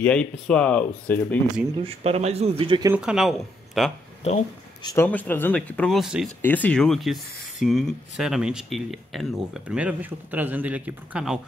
E aí pessoal, sejam bem-vindos para mais um vídeo aqui no canal, tá? Então, estamos trazendo aqui para vocês esse jogo aqui, sinceramente, ele é novo. É a primeira vez que eu tô trazendo ele aqui pro canal,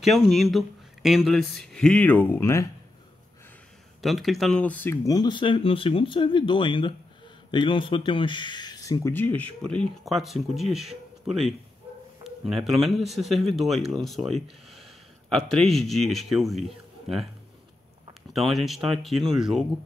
que é o Nindo Endless Hero, né? Tanto que ele tá no segundo, no segundo servidor ainda. Ele lançou tem uns 5 dias, por aí, 4, 5 dias, por aí. Né? Pelo menos esse servidor aí lançou aí há 3 dias que eu vi, né? Então a gente está aqui no jogo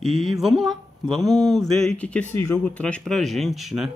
e vamos lá, vamos ver aí o que, que esse jogo traz pra gente, né?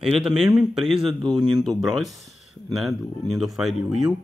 Ele é da mesma empresa do Nintendo Bros, né? Do Nintendo Fire Wheel.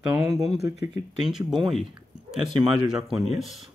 Então vamos ver o que, que tem de bom aí. Essa imagem eu já conheço,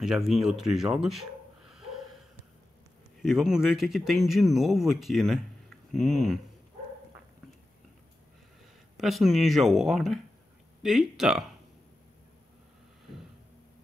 já vi em outros jogos. E vamos ver o que, que tem de novo aqui, né? Hum. Parece um Ninja War, né? Eita!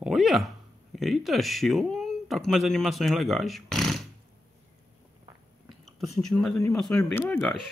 Olha! Eita, Shio tá com mais animações legais. Tô sentindo mais animações bem legais.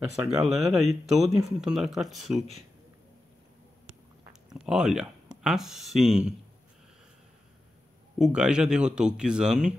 Essa galera aí toda enfrentando a Katsuki. Olha, assim. O Gai já derrotou o Kizami.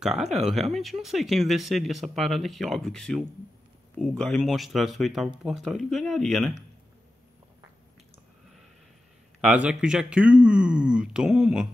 Cara, eu realmente não sei quem venceria essa parada aqui. Óbvio que se o, o Guy mostrasse o oitavo portal, ele ganharia, né? Azaku Jaku, toma.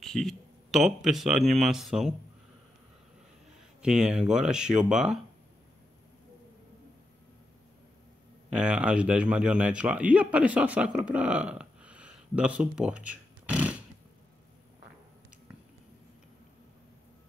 Que top essa animação. Quem é agora? Shioba. É, as 10 marionetes lá. E apareceu a Sakura pra dar suporte.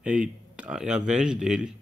Eita, é a vez dele.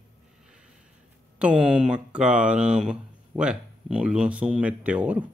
Toma, caramba. Ué, lançou um meteoro?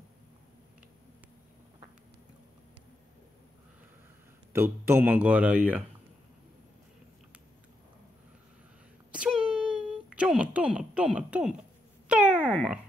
Então toma agora aí, ó. Toma, toma, toma, toma. Toma!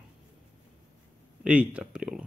Eita, preula.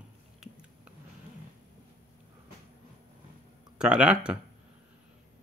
Caraca!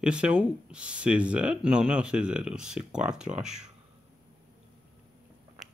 Esse é o C0? Não, não é o C0, é o C4, eu acho.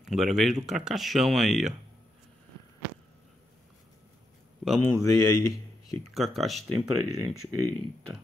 Agora é vez do Cacachão aí, ó. Vamos ver aí o que, que o Kakashi tem pra gente. Eita.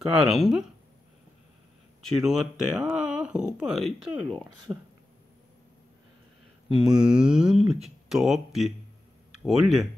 Caramba. Tirou até a roupa. Eita, nossa. Mano, que top. Olha.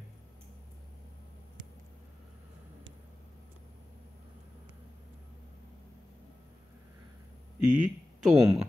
E toma.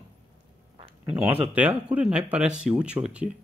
Nossa, até a Kurenai parece útil aqui.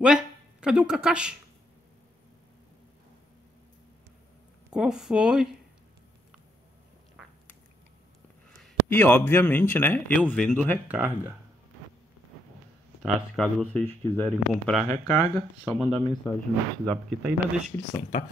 Ué, cadê o Kakashi? Qual foi? E obviamente, né, eu vendo recarga. Tá? Se caso vocês quiserem comprar recarga, só mandar mensagem no WhatsApp que tá aí na descrição, tá?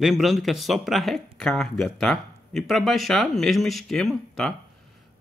Lembrando que é só para recarga, tá? E para baixar, mesmo esquema, tá?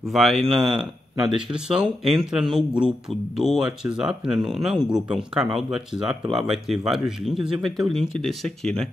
Vai na, na descrição, entra no grupo do WhatsApp, né? No, não é um grupo, é um canal do WhatsApp, lá vai ter vários links e vai ter o link desse aqui, né?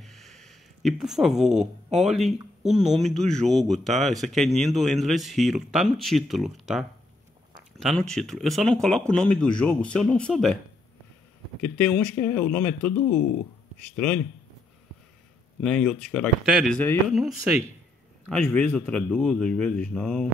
E por favor, olhem o nome do jogo, tá? Esse aqui é Nindo Endless Hero, tá no título, tá? Tá no título. Eu só não coloco o nome do jogo se eu não souber. Porque tem uns que é, o nome é todo estranho. Né, em outros caracteres, aí eu não sei. Às vezes eu traduzo, às vezes não.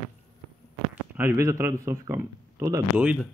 Às vezes a tradução fica toda doida.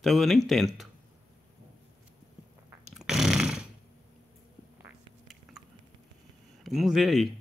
Então eu nem tento. Vamos ver aí.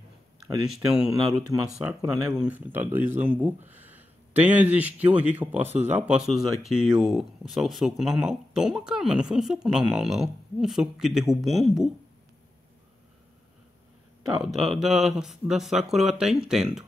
A gente tem um Naruto e uma Sakura, né? Vamos enfrentar dois Zambu. Tem as skills aqui que eu posso usar. Eu posso usar aqui o, só o soco normal. Toma, cara, mas não foi um soco normal, não. Um soco que derruba um ambu. Tá, da, da, da Sakura eu até entendo.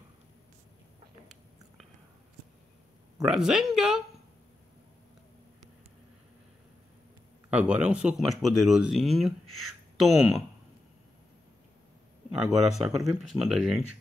Rasengan. Agora é um soco mais poderosinho. Toma. Agora a Sakura vem pra cima da gente.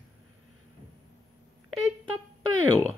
Eita preula.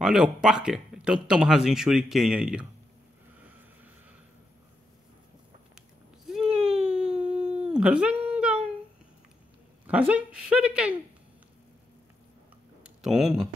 Olha, é o Parker. Então toma rasinho shuriken aí, ó. Razengão. Rasen shuriken. Toma.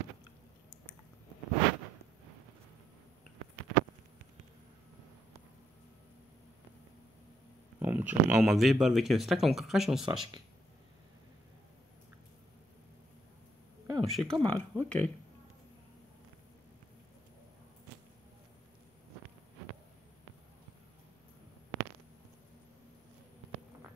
Vamos chamar uma vez para ver que é. será que é um Kakashi ou um Sasuke? É um Shikamaru, ok.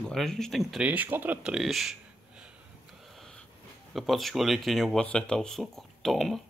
Agora a gente tem três contra três. Eu posso escolher quem eu vou acertar o soco. Toma.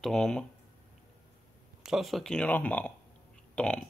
Toma. Só soquinho normal. Toma.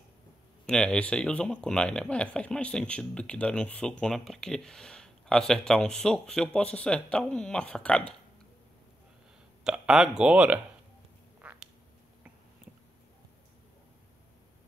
É, esse aí usa uma kunai, né? Mas faz mais sentido do que dar um soco, né? Pra que acertar um soco se eu posso acertar uma facada? Tá, agora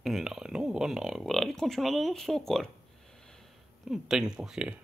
Não, eu não vou não. Eu vou dar e continuar dando soco, olha. Não tem porquê.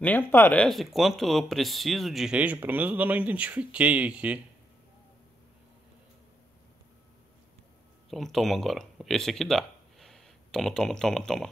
Nem aparece quanto eu preciso de rage, pelo menos eu não identifiquei aqui. Então toma agora. Esse aqui dá. Toma, toma, toma, toma.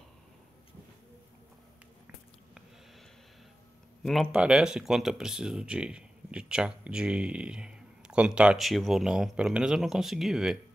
Não aparece quanto eu preciso de, de, de quando tá ativo ou não. Pelo menos eu não consegui ver.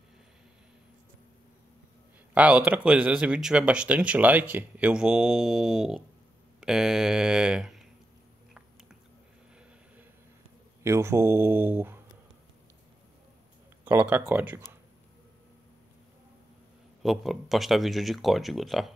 Ah, outra coisa, se esse vídeo tiver bastante like, eu vou. É... Eu vou. Colocar código. Vou postar vídeo de código, tá?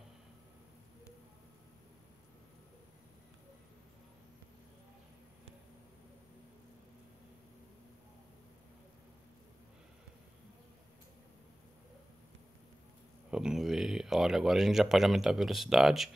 Vamos ver. Olha, agora a gente já pode aumentar a velocidade.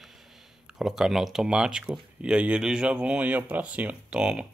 Colocar no automático. E aí eles já vão aí para cima. Toma.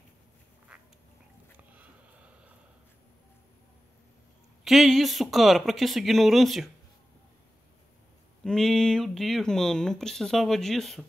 Que isso, cara? Pra que essa ignorância? Meu Deus, mano. Não precisava disso.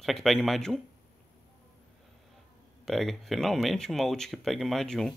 Será que pegue mais de um? Pega. Finalmente uma ult que pegue mais de um.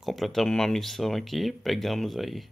Completamos uma missão aqui, pegamos aí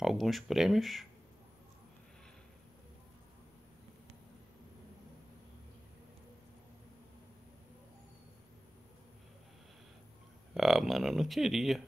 alguns prêmios. Ah, mano, eu não queria.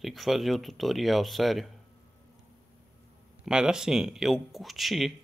Tem que fazer o tutorial, sério. Mas assim, eu curti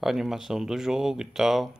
a animação do jogo e tal.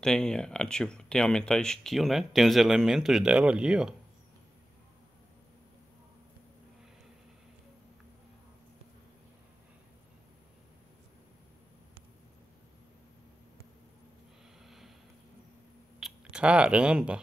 Tem ativo, tem aumentar a skill, né? Tem os elementos dela ali, ó. Caramba!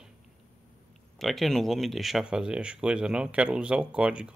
Será que eles não vão me deixar fazer as coisas, não? Eu quero usar o código.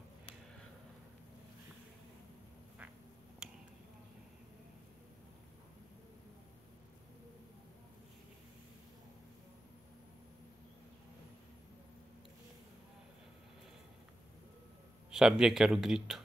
Sabia que era o grito.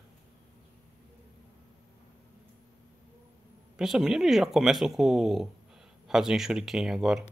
Pensa, menino, eles já começam com o Razen Shuriken agora.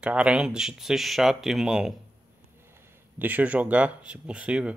Caramba, deixa de ser chato, irmão. Deixa eu jogar, se possível.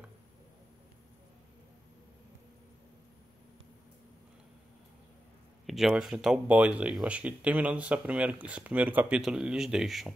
Ele já vai enfrentar o boss aí. Eu acho que terminando essa primeira, esse primeiro capítulo eles deixam.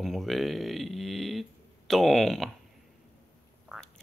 Vamos ver. E toma.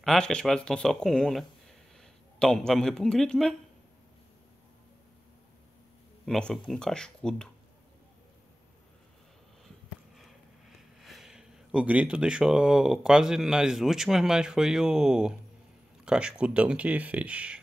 Ah, acho que as fases estão só com um, né? Toma, vai morrer por um grito mesmo. Não foi por um cascudo. O grito deixou quase nas últimas, mas foi o cascudão que fez.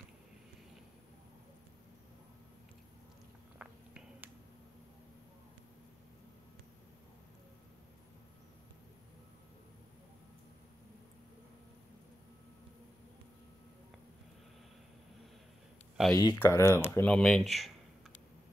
Aí, caramba, finalmente.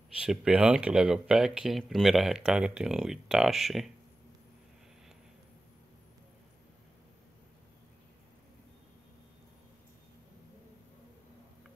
CP Rank, Level Pack. Primeira recarga tem o Itachi.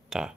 Tá.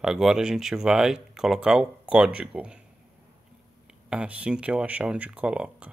Agora a gente vai colocar o código. Assim que eu achar onde coloca.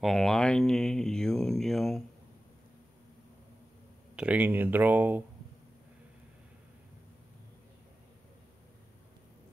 Online, Union, Train Draw,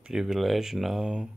Privilégio não,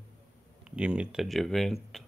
Limita de evento,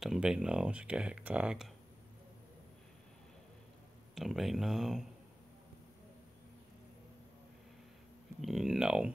também não, isso aqui é recarga. Também não. Não.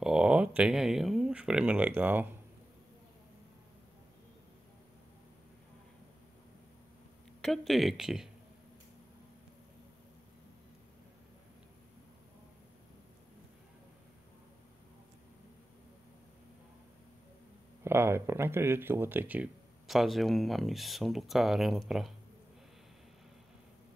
Ó, oh, tem aí uns prêmios legal. Cadê aqui? Ah, eu não acredito que eu vou ter que fazer uma missão do caramba pra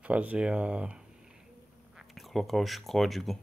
fazer a colocar os códigos.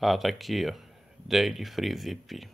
Ah, tá aqui, ó. Daily Free VIP.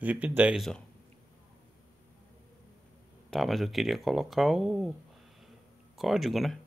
VIP 10, ó. Tá, mas eu queria colocar o código, né?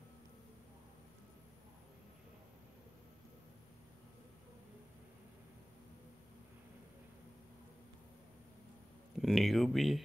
newbie,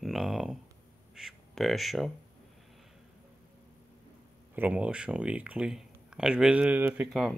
não, special, promotion weekly. Às vezes fica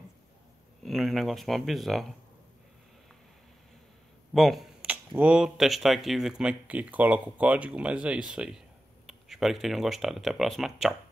uns negócios mais bizarros. Bom, vou testar aqui ver como é que coloca o código, mas é isso aí. Espero que tenham gostado. Até a próxima. Tchau.